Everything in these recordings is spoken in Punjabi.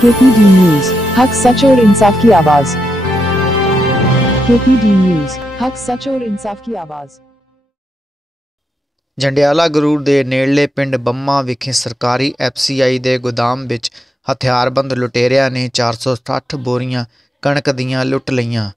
केपीडी न्यूज हक सच और इंसाफ की आवाज केपीडी न्यूज हक सच और इंसाफ की आवाज ਜੰਡਿਆਲਾ ਗੁਰੂ ਦੇ ਨੇੜਲੇ ਪਿੰਡ ਬੰਮਾ ਵਿਖੇ ਸਰਕਾਰੀ ਐਫਸੀਆਈ ਦੇ ਗੋਦਾਮ ਵਿੱਚ ਹਥਿਆਰਬੰਦ ਲੁਟੇਰਿਆਂ ਨੇ 460 ਬੋਰੀਆਂ ਕਣਕ ਦੀਆਂ ਲੁੱਟ ਲਈਆਂ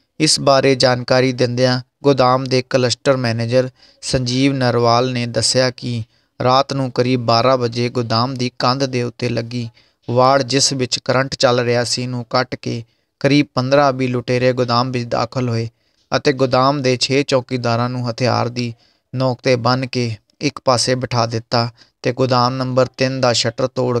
ਇਸ ਬਾਰੇ ਜਾਣਕਾਰੀ ਦਿੰਦਿਆਂ ਗੋਦਾਮ ਦੇ ਕਲਸਟਰ ਮੈਨੇਜਰ ਸੰਜੀਵ ਨਰਵਾਲ ਨੇ ਦੱਸਿਆ ਕਿ ਰਾਤ ਨੂੰ ਕਰੀਬ 12 ਵਜੇ ਗੋਦਾਮ ਦੀ ਕੰਧ ਦੇ ਉੱਤੇ ਲੱਗੀ ਵਾੜ ਜਿਸ ਵਿੱਚ ਕਰੰਟ ਚੱਲ ਰਿਹਾ ਸੀ ਨੂੰ ਕੱਟ ਕੇ ਕਰੀਬ 15 ਵੀ ਲੁਟੇਰੇ ਗੋਦਾਮ ਵਿੱਚ ਦਾਖਲ ਹੋਏ ਅਤੇ ਗੋਦਾਮ ਦੇ 6 ਚੌਕੀਦਾਰਾਂ ਨੂੰ ਹਥਿਆਰ ਦੀ ਨੋਕ ਤੇ ਬੰਨ੍ਹ ਕੇ ਇੱਕ ਪਾਸੇ ਬਿਠਾ ਦਿੱਤਾ ਤੇ ਗੋਦਾਮ ਨੰਬਰ 3 ਦਾ ਸ਼ਟਰ ਤੋੜ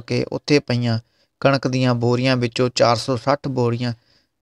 ਕੇ ਉੱਥੇ ਪਈਆਂ ਕਣਕ ਦੀਆਂ ਬੋਰੀਆਂ ਵਿੱਚੋਂ 460 ਬੋਰੀਆਂ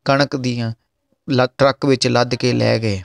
ਕਣਕ ਦੀਆਂ ਲ- ਟਰੱਕ ਵਿੱਚ ਲੱਦ ਕੇ ਲੈ ਗਏ।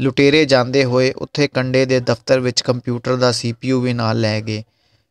ਲੁਟੇਰੇ ਜਾਂਦੇ ਹੋਏ ਉੱਥੇ ਕੰਡੇ ਦੇ ਦਫ਼ਤਰ ਵਿੱਚ ਕੰਪਿਊਟਰ ਦਾ ਸੀਪੀਯੂ ਵੀ ਨਾਲ ਲੈ ਗਏ।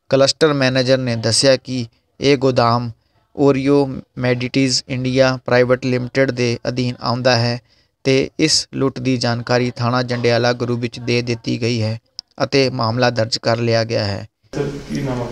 ਕਲਸਟਰ ਮੈਨੇਜਰ ਨੇ ਦੱਸਿਆ ਕਿ ਇਹ ਗੋਦਾਮ Oreo Medities India private limited ਦੇ ਅਧੀਨ ਆਉਂਦਾ ਹੈ ਤੇ ਇਸ ਲੁੱਟ ਦੀ ਜਾਣਕਾਰੀ ਥਾਣਾ ਜੰਡਿਆਲਾ ਗੁਰੂ ਵਿੱਚ ਦੇ ਦਿੱਤੀ ਗਈ ਹੈ ਅਤੇ ਮਾਮਲਾ ਦਰਜ ਕਰ ਲਿਆ ਗਿਆ ਹੈ ਸਰ ਕੀ ਨਾਮ ਹੈ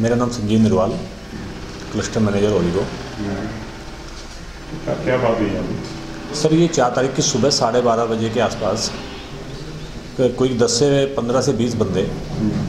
मेरा नाम Sanjeev Nirwal cluster manager Origo क्या क्या बात हुई अभी सर ये चार तारीख की सुबह साढ़े बारह बजे के आसपास क- कोई दस से पंद्रह से बीस बंदे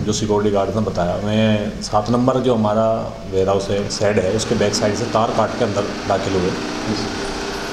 जो सिक्योरिटी गार्ड ने बताया। उन्हें सात नंबर जो हमारा वेयर हाउस है सेड है, उसके बैक साइड से तार काट के अंदर दाखिल हुए।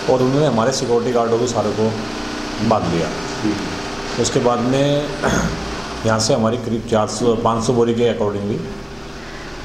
और उन्होंने हमारे सिक्योरिटी गार्डों को, सारों को बाँध दिया उसके बाद में यहाँ से हमारी करीब चार सौ, पाँच सौ बोरी के अकॉर्डिंगली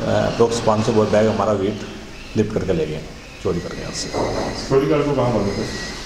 अप्रोक्स पाँच सौ बैग हमारा वेट लिफ्ट करके ले गए। चोरी कर गया उससे चोरी कर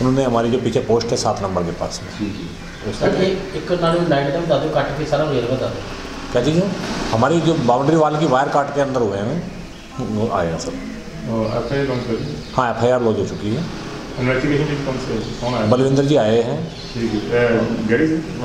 उन्होंने हमारी जो पीछे पोस्ट है सात नंबर के पास में। क्या चीज़ है? हमारी जो बाउंड्री वाल की वायर काट के अंदर हुए हैं वो हैं सर हाँ? एफ़ आई आर लॉज हो चुकी है। बलविंदर जी आए हैं।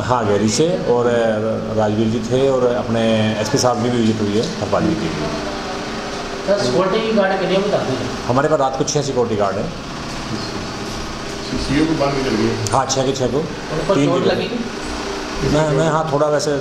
हाँ गैरी से। और राजवीर जी थे और अपने एस पी साहब भी विज़िट हुई है हरपाल जी की। हमारे पास रात को छः सिक्योरिटी गार्ड है। हाँ। छः के छः को। तीन चोट लगी? मैं मैं हाँ थोड़ा वैसे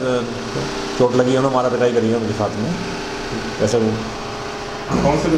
चोट लगी है उन्होंने मारा पिटाई करी है मेरे साथ में। वैसे वो कौन से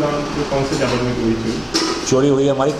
कौन से जानवर में हुई थी चोरी हुई है हमारी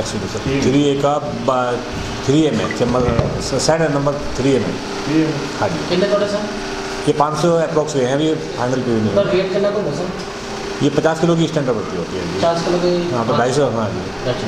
एक्चुअली सर थ्री ए का थ्री ए में चैम्बर है नंबर थ्री ए में। हाँ जी। कितने ये पाँच सौ अप्रोक्स हुए हैं अभी फाइनल पे हुई नहीं। weight ਕਿੰਨਾ ਕੁ ਹੁੰਦਾ ਸਰ ये पचास किलो की स्टैंडर्ड भर्ती होती है जी 50 ਕਿਲੋ ਦੇ हाँ तो ढाई सौ हाँ जी ਅੱਛਾ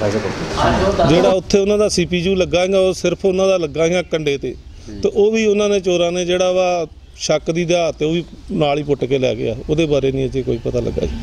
ढाई सौ पड़ती है ਆ ਜੋ ਦੱਸ ਜਿਹੜਾ ਉੱਥੇ ਉਹਨਾਂ ਦਾ ਸੀਪੀਯੂ ਲੱਗਾ ਹੈਗਾ ਉਹ ਸਿਰਫ ਉਹਨਾਂ ਦਾ ਲੱਗਾ ਹੈਗਾ ਕੰਡੇ ਤੇ ਤੇ ਉਹ ਵੀ ਉਹਨਾਂ ਨੇ ਚੋਰਾਂ ਨੇ ਜਿਹੜਾ ਵਾ ਸ਼ੱਕ ਦੀ ਆਧਾਰ ਤੇ ਉਹ ਵੀ ਨਾਲ ਹੀ ਪੁੱਟ ਕੇ ਲੈ ਗਿਆ ਉਹਦੇ ਬਾਰੇ ਨਹੀਂ ਅਜੇ ਕੋਈ ਪਤਾ ਲੱਗਾ ਜੀ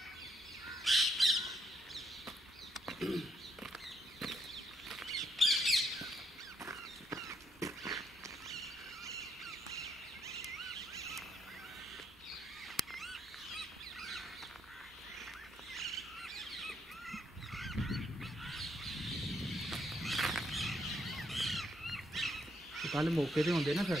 ਕੱਲ ਮੌਕੇ ਤੇ ਹੁੰਦੇ ਨਾ ਸਰ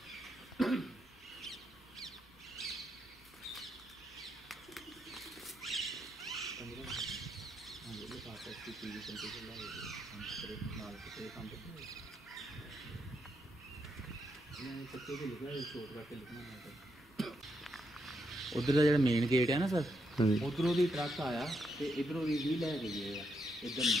ਉਧਰ ਦਾ ਜਿਹੜਾ ਮੇਨ ਗੇਟ ਹੈ ਨਾ ਸਰ? ਉਧਰੋਂ ਦੀ ਟਰੱਕ ਆਇਆ ਤੇ ਇਧਰੋਂ ਦੀ ਵੀ ਲੈ ਗਈ ਹੈ ਇਧਰ ਨੂੰ।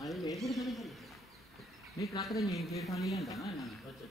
ਆਏ ਮੇਨ ਗੇਟ ਖੜੇ ਨਹੀਂ, ਟਰੱਕ ਦੇ ਮੇਨ ਗੇਟ ਥਾਂ ਨਹੀਂ ਲੈਂਦਾ ਨਾ ਇਹਨਾਂ ਨੇ। ਅੱਛਾ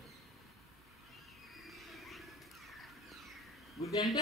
ਗੁੱਡੈਂਟ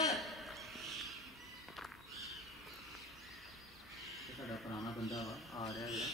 ਸਾਡਾ ਪੁਰਾਣਾ ਬੰਦਾ ਵਾ, ਆ ਰਿਹਾ ਜਿਹੜਾ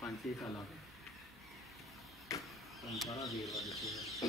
5-6 ਸਾਲਾਂ ਤੋਂ। ਤੁਹਾਨੂੰ ਸਾਰਾ ਵੇਰਵਾ ਦਿੱਤਾ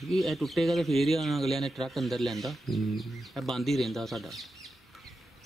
ਕਿ ਇਹ ਟੁੱਟੇਗਾ ਤੇ ਫੇਰ ਹੀ ਉਹਨਾਂ ਅਗਲਿਆਂ ਨੇ ਟਰੱਕ ਅੰਦਰ ਲੈਂਦਾ। ਇਹ ਬੰਦ ਹੀ ਰਹਿੰਦਾ ਸਾਡਾ।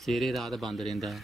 ਸਵੇਰੇ ਰਾਤ ਬੰਦ ਰਹਿੰਦਾ ਹੈ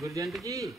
ਗੁਰਜੰਟ ਜੀ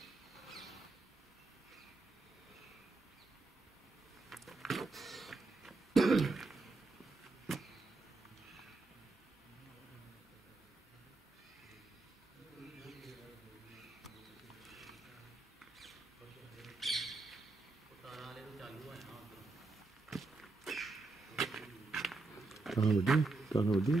ਕਹਾਂ ਵੱਡੀ ਕਹਾਂ ਵੱਡੀ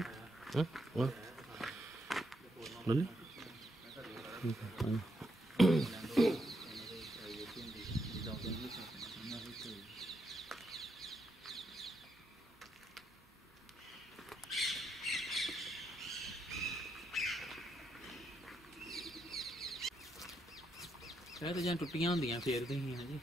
ਹਾਂ ਵਾਹ ਬੋਲੇ ਇਹ ਤਾਂ ਜਾਂ ਟੁੱਟੀਆਂ ਹੁੰਦੀਆਂ ਫੇਰ ਦੇ ਹੀ ਆ ਜੀ।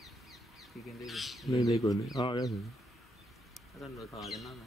ਕੀ ਕਹਿੰਦੇ ਜੀ? ਨਹੀਂ ਨਹੀਂ ਕੋਈ ਨਹੀਂ। ਆ ਗਿਆ ਫਿਰ। ਇਹ ਤੁਹਾਨੂੰ ਦਿਖਾ ਦਿੰਦਾ ਮੈਂ।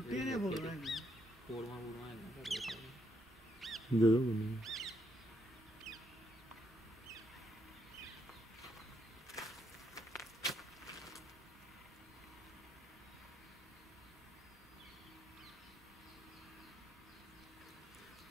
ਟੁੱਟੀਆਂ ਨੇ ਬੋਲਣਾ ਫੋੜਵਾ ਫੋੜਵਾ ਹੈਗਾ ਸਾਡੇ ਕੋਲ। ਦੇ ਦੋ ਕੋਈ ਨਹੀਂ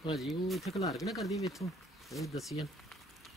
ਭਾਜੀ ਉਹ ਇੱਥੇ ਖਲਾਰ ਕੇ ਨਾ ਕਰਦੀ ਵਿੱਚੋਂ ਉਹ ਦੱਸੀ ਜਾਣ।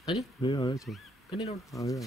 ਹਾਂਜੀ? ਨਹੀਂ ਆ ਗਿਆ ਚਲ ਕਿੰਨੇ ਲੋੜ? ਆ ਗਿਆ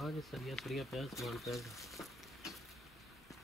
ਆ ਗਿਆ ਆ ਜੇ ਸਰੀਆ ਸਰੀਆ ਪਿਆ ਸਮਾਨ ਪਿਆ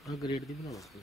ਆ ਗ੍ਰੇਡ ਦੀ ਬਣਾਉਣਾ ਸੀ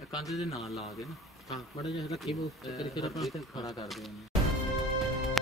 ਇਹ ਕੰਧ ਦੇ ਨਾਲ ਲਾ ਕੇ ਨਾ ਹਾਂ ਬੜਾ ਜਿਹਾ ਰੱਖੀ ਬੋ ਚੱਕਰ ਫਿਰ ਆਪਾਂ ਇੱਥੇ ਖੜਾ ਕਰ ਦਿਓ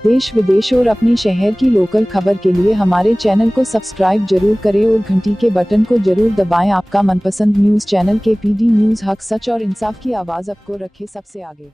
देश विदेश और अपनी शहर की लोकल खबर के लिए हमारे चैनल को सब्सक्राइब जरूर करें और घंटी के बटन को जरूर दबाएं आपका मनपसंद न्यूज चैनल के पीडी न्यूज हक सच और इंसाफ की आवाज आपको रखे सबसे आगे